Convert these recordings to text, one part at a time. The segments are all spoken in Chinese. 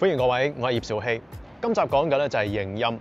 歡迎各位，我係葉兆熙。今集講嘅咧就係認音。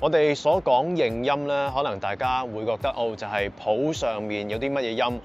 我哋所講認音咧，可能大家會覺得哦，就係譜上面有啲乜嘢音。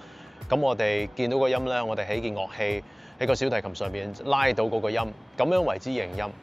咁我哋見到個音咧，我哋喺件樂器喺個小提琴上邊拉到嗰個音，咁樣為之認音。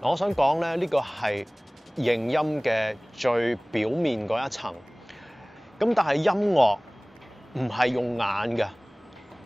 我想講咧，呢個係認音嘅最表面嗰一層。咁但係音樂唔係用眼嘅，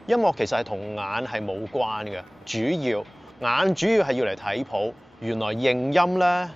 音樂其實係同眼係冇關嘅，主要。眼主要係要嚟睇譜，原來認音咧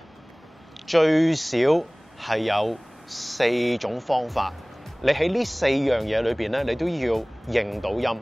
最少係有四種方法。你喺呢四樣嘢裏邊咧，你都要認到音。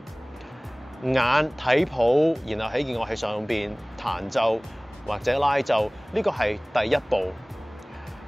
眼睇譜，然後喺件樂器上邊彈奏或者拉奏，呢個係第一步。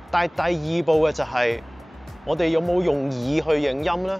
但係第二步嘅就係我哋有冇用耳去認音咧？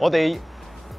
我哋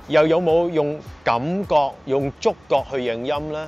又有冇用感覺、用觸覺去認音咧？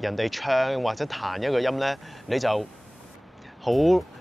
人哋唱或者彈一個音咧，你就好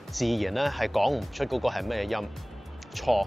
自然咧係講唔出嗰個係咩音。錯，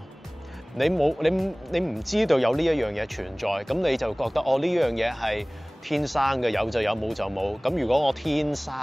你冇你你唔知道有呢一樣嘢存在，咁你就覺得哦呢樣嘢係天生嘅，有就有，冇就冇。咁如果我天生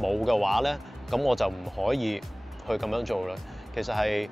冇嘅話咧，咁我就唔可以去咁樣做啦。其實係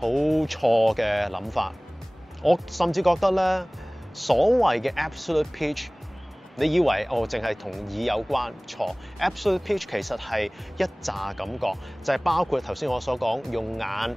好錯嘅諗法。我甚至覺得咧，所謂嘅 absolute pitch。你以為哦，淨係同耳有關？錯，absolute pitch 其實係一紮感覺，就係包括頭先我所講，用眼、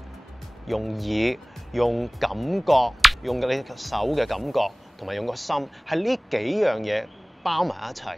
用耳、用感覺、用你手嘅感覺，同埋用個心，係呢幾樣嘢包埋一齊，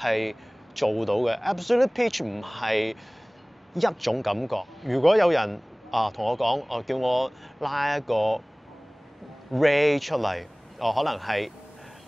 係做到嘅。absolute pitch 唔係一種感覺。如果有人啊同我講，哦叫我拉一個 ray 出嚟，哦可能係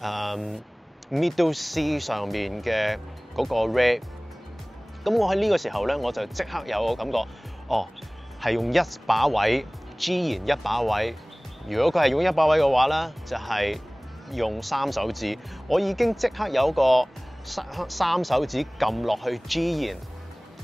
嗯。Middle C 上面嘅嗰個 Re，咁我喺呢個時候咧，我就即刻有個感覺，哦，係用一把位 G 弦一把位。如果佢係用一把位嘅話咧，就係用三手指。我已經即刻有個三三手指撳落去 G 弦，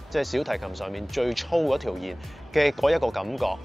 即係小提琴上面最粗嗰條弦嘅嗰一個感覺。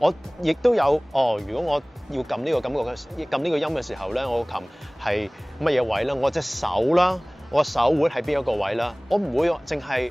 我亦都有哦。如果我要撳呢個感覺嘅撳呢個音嘅時候咧，我琴係乜嘢位咧？我隻手啦，我手會喺邊一個位啦？我唔會淨係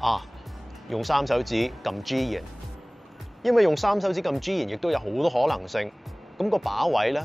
啊用三手指撳 G 弦，因為用三手指撳 G 弦亦都有好多可能性。咁個把位咧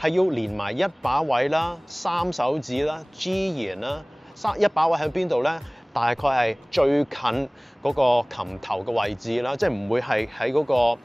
係要連埋一把位啦、三手指啦、G 弦啦、三一把位喺邊度咧？大概係最近嗰個琴頭嘅位置啦，即係唔會係喺嗰個。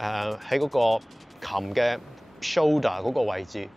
誒喺嗰個琴嘅 shoulder 嗰個位置，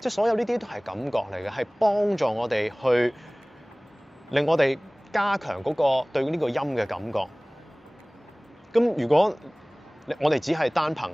即係所有呢啲都係感覺嚟嘅，係幫助我哋去令我哋加強嗰個對呢個音嘅感覺。咁如果我哋只係單憑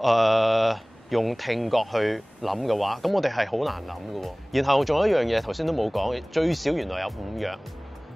誒、用聽覺去諗嘅話，咁我哋係好難諗嘅。然後仲有一樣嘢，頭先都冇講，最少原來有五樣。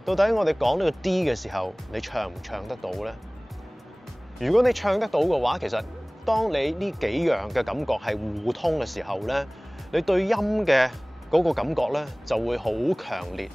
到底我哋講呢個 D 嘅時候，你唱唔唱得到咧？如果你唱得到嘅話，其實當你呢幾樣嘅感覺係互通嘅時候咧，你對音嘅嗰個感覺咧就會好強烈。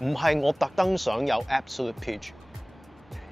唔係我特登想有 absolute pitch，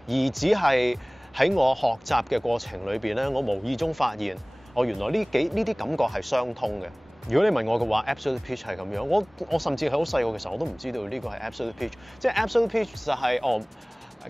而只係喺我學習嘅過程裏邊咧，我無意中發現，我原來呢幾呢啲感覺係相通嘅。如果你問我嘅話，absolute pitch 係咁樣，我我甚至係好細個嘅時候我都唔知道呢個係 absolute pitch，即係 absolute pitch 就係哦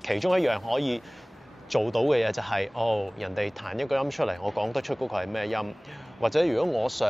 其中一樣可以。做到嘅嘢就係、哦，人哋彈一個音出嚟，我講得出嗰個係咩音，或者如果我想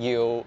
要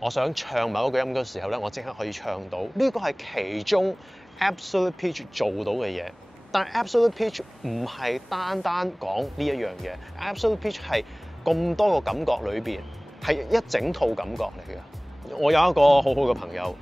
我想唱某一個音嘅時候咧，我即刻可以唱到。呢個係其中 absolute pitch 做到嘅嘢，但係 absolute pitch 唔係單單講呢一樣嘢，absolute pitch 係咁多個感覺裏邊係一整套感覺嚟嘅。我有一個好好嘅朋友，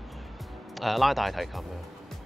誒、拉大提琴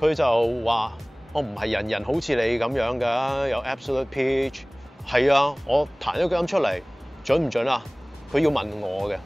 嘅，佢就話。我唔係人人好似你咁樣㗎，有 absolute pitch。係啊，我彈咗個音出嚟，準唔準啊？佢要問我嘅。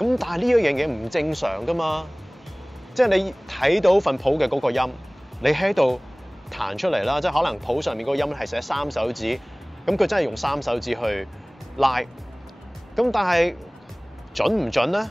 咁但係呢一樣嘢唔正常㗎嘛。即係你睇到份譜嘅嗰個音，你喺度彈出嚟啦，即係可能譜上面嗰個音係寫三手指，咁佢真係用三手指去拉，咁但係準唔準咧？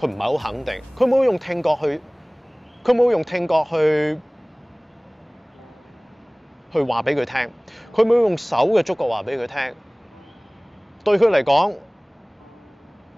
佢唔係好肯定，佢冇用聽覺去，佢冇用聽覺去去話俾佢聽，佢冇用手嘅觸覺話俾佢聽，對佢嚟講，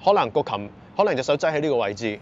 可能個琴，可能隻手擠喺呢個位置，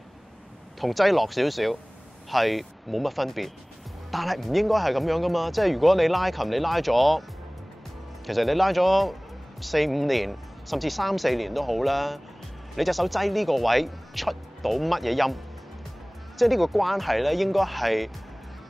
同擠落少少係冇乜分別。但係唔應該係咁樣噶嘛，即係如果你拉琴，你拉咗，其實你拉咗四五年，甚至三四年都好啦，你隻手擠呢個位出到乜嘢音，即係呢個關係咧，應該係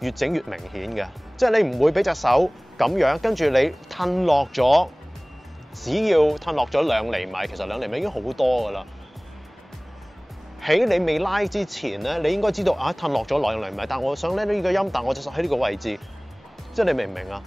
越整越明顯嘅。即係你唔會俾隻手咁樣，跟住你褪落咗，只要褪落咗兩厘米，其實兩厘米已經好多噶啦。喺你未拉之前咧，你應該知道啊，褪落咗兩厘米，但我想拉呢個音，但我隻手喺呢個位置，即係你明唔明啊？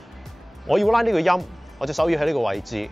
我要拉呢個音，我隻手要喺呢個位置，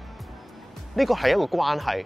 呢個係一個關係。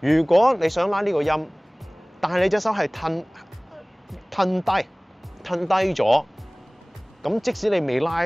如果你想拉呢個音，但係你隻手係褪褪低，褪低咗，咁即使你未拉，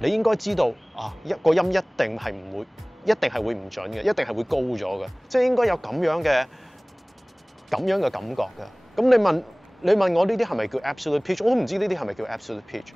你應該知道啊，一個音一定係唔會，一定係會唔準嘅，一定係會高咗嘅，即係應該有咁樣嘅。咁樣嘅感覺嘅，咁你問你問我呢啲係咪叫 absolute pitch？我都唔知呢啲係咪叫 absolute pitch。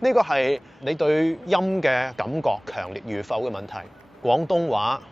呢個係你對音嘅感覺強烈與否嘅問題。廣東話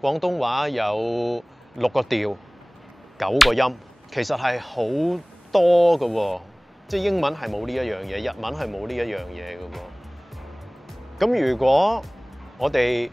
廣東話有六個調，九個音，其實係好多嘅喎，即係英文係冇呢一樣嘢，日文係冇呢一樣嘢㗎喎。咁如果我哋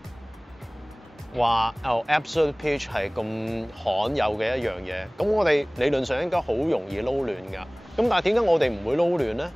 話哦，absolute pitch 係咁罕有嘅一樣嘢，咁我哋理論上應該好容易撈亂㗎。咁但係點解我哋唔會撈亂咧？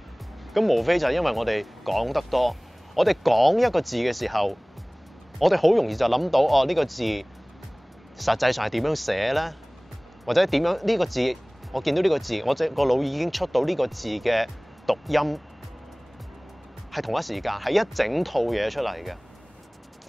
咁無非就係因為我哋講得多。我哋講一個字嘅時候，我哋好容易就諗到哦，呢個字實際上係點樣寫咧？或者點樣呢個字？我見到呢個字，我隻個腦已經出到呢個字嘅讀音，係同一時間係一整套嘢出嚟嘅。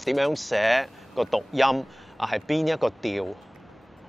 點樣寫？個讀音啊，係邊一個調？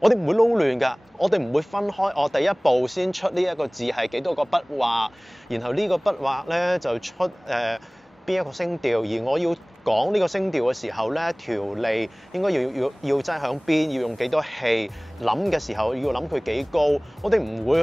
我哋唔會撈亂㗎，我哋唔會分開。我第一步先出呢一個字係幾多個筆畫，然後呢個筆畫咧就出誒邊、一個聲調。而我要講呢個聲調嘅時候咧，條脷應該要要要擠響邊，要用幾多氣？諗嘅時候要諗佢幾高。我哋唔會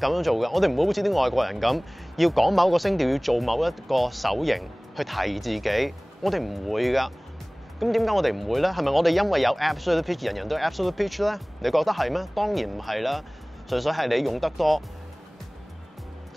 咁樣做嘅，我哋唔會好似啲外國人咁，要講某個聲調，要做某一個手型去提自己。我哋唔會㗎。咁點解我哋唔會咧？係咪我哋因為有 absolute pitch，人人都 absolute pitch 咧？你覺得係咩？當然唔係啦，純粹係你用得多，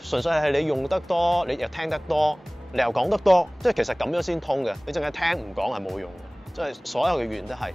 純粹係你用得多，你又聽得多，你又講得多，即係其實咁樣先通嘅。你淨係聽唔講係冇用嘅，即係所有嘅語言都係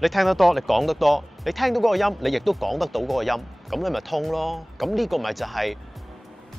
你聽得多，你講得多，你聽到嗰個音，你亦都講得到嗰個音，咁你咪通咯。咁呢個咪就係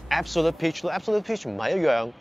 absolute pitch 咯。absolute pitch 唔係一樣。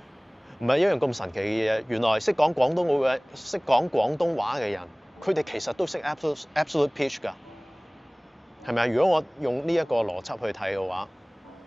唔係一樣咁神奇嘅嘢，原來識講廣東話嘅、識講廣東話嘅人，佢哋其實都識 absolute absolute pitch 㗎，係咪啊？如果我用呢一個邏輯去睇嘅話，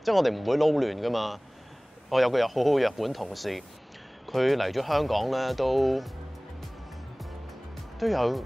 即係我哋唔會撈亂㗎嘛。我有個有好好日本同事，佢嚟咗香港咧，都都有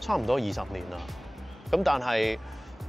差唔多二十年啦。咁但係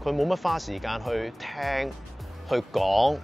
佢冇乜花時間去聽、去講。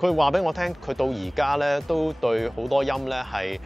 佢話俾我聽，佢到而家咧都對好多音咧係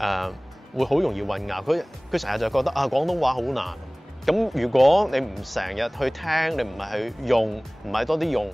誒會好容易混淆。佢佢成日就覺得啊廣東話好難。咁如果你唔成日去聽，你唔係去用，唔係多啲用，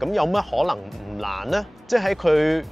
咁有乜可能唔難咧？即係喺佢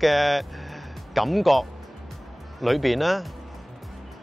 嘅感覺裏邊咧，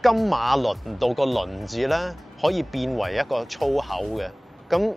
金馬輪到個輪字咧可以變為一個粗口嘅咁。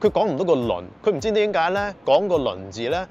佢講唔到個輪，佢唔知點解咧講個輪字咧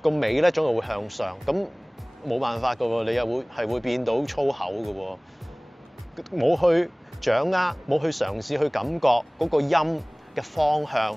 個尾咧總係會向上，咁冇辦法噶喎，你又會係會變到粗口噶喎，冇去掌握，冇去嘗試去感覺嗰個音嘅方向，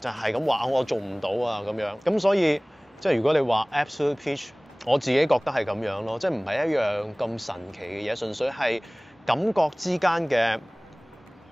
就係咁話我做唔到啊咁樣，咁所以即係如果你話 absolute pitch，我自己覺得係咁樣咯，即係唔係一樣咁神奇嘅嘢，純粹係感覺之間嘅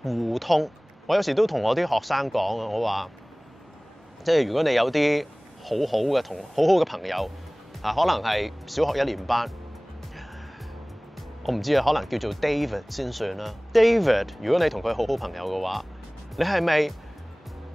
互通。我有時都同我啲學生講啊，我話即係如果你有啲好好嘅同好好嘅朋友啊，可能係小學一年班，我唔知啊，可能叫做 David 先算啦。David，如果你同佢好好朋友嘅話，你係咪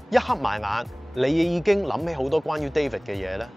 一黑埋眼，你已經諗起好多關於 David 嘅嘢咧？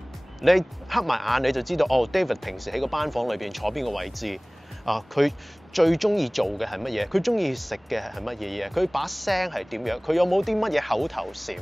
你黑埋眼你就知道哦，David 平時喺個班房裏邊坐邊個位置啊？佢最中意做嘅係乜嘢？佢中意食嘅係乜嘢嘢？佢把聲係點樣？佢有冇啲乜嘢口頭禪？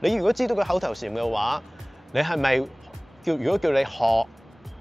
你如果知道佢口頭禪嘅話，你係咪叫如果叫你學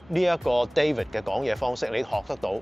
呢一個 David 嘅講嘢方式，你學得到？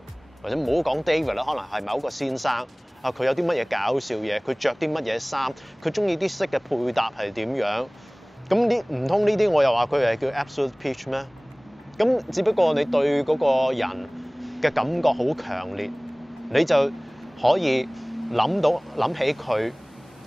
或者唔好講 David 啦，可能係某一個先生啊，佢有啲乜嘢搞笑嘢？佢着啲乜嘢衫？佢中意啲色嘅配搭係點樣？咁呢唔通呢啲我又話佢係叫 absolute peach 咩？咁只不過你對嗰個人嘅感覺好強烈，你就可以諗到諗起佢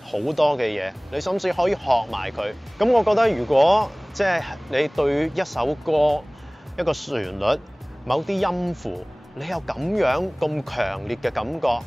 好多嘅嘢，你甚至可以學埋佢。咁我覺得如果即係你對一首歌一個旋律某啲音符，你有咁樣咁強烈嘅感覺，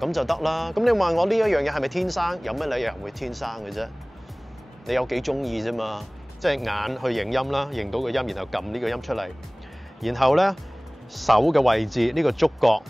咁就得啦。咁你問我呢一樣嘢係咪天生？有咩理由會天生嘅啫？你有幾中意啫嘛？即係眼去認音啦，認到個音，然後撳呢個音出嚟，然後咧手嘅位置呢個觸覺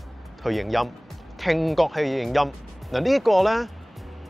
去認音，聽覺去認音。嗱呢個咧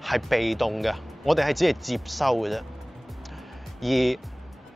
係被動嘅，我哋係只係接收嘅啫。而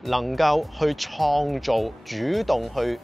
能夠去創造、主動去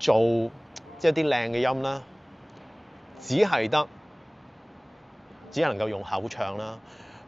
做即係啲靚嘅音啦，只係得，只能夠用口唱啦。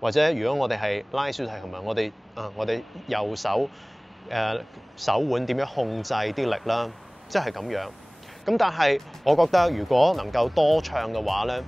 或者如果我哋係拉小提琴，我哋啊，我哋右手誒、手腕點樣控制啲力啦，即係咁樣。咁但係我覺得，如果能夠多唱嘅話咧，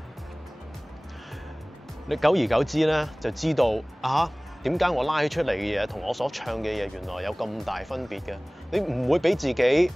你久而久之咧就知道啊，點解我拉出嚟嘅嘢同我所唱嘅嘢原來有咁大分別嘅？你唔會俾自己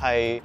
係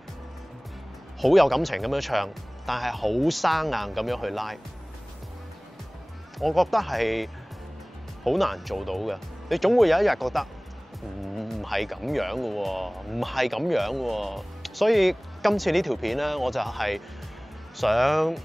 好有感情咁樣唱，但係好生硬咁樣去拉。我覺得係好難做到嘅，你總會有一日覺得唔係咁樣嘅喎，唔係咁樣嘅喎。所以今次呢條片咧，我就係想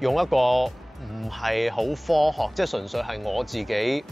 用一個唔係好科學，即係純粹係我自己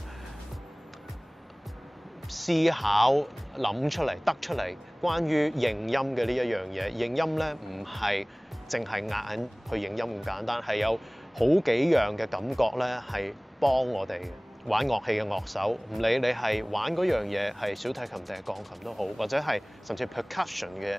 思考諗出嚟得出嚟關於認音嘅呢一樣嘢。認音咧唔係淨係眼去認音咁簡單，係有好幾樣嘅感覺咧，係幫我哋玩樂器嘅樂手，唔理你係玩嗰樣嘢係小提琴定係鋼琴都好，或者係甚至 percussion 嘅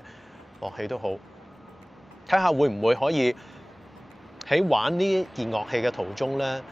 樂器都好，睇下會唔會可以喺玩呢件樂器嘅途中咧，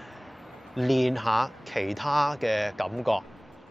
練下其他嘅感覺。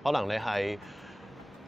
可能你係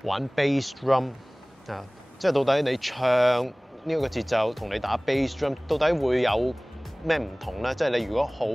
玩 bass drum 啊，即係到底你唱呢個節奏同你打 bass drum 到底會有咩唔同咧？即係你如果好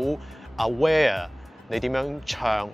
aware，你點樣唱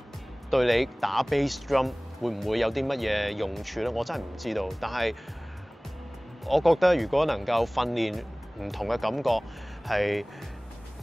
對你打 bass drum 會唔會有啲乜嘢用處咧？我真係唔知道。但係我覺得如果能夠訓練唔同嘅感覺，係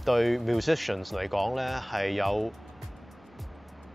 對 musicians 嚟講咧係有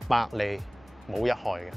百利冇一害嘅。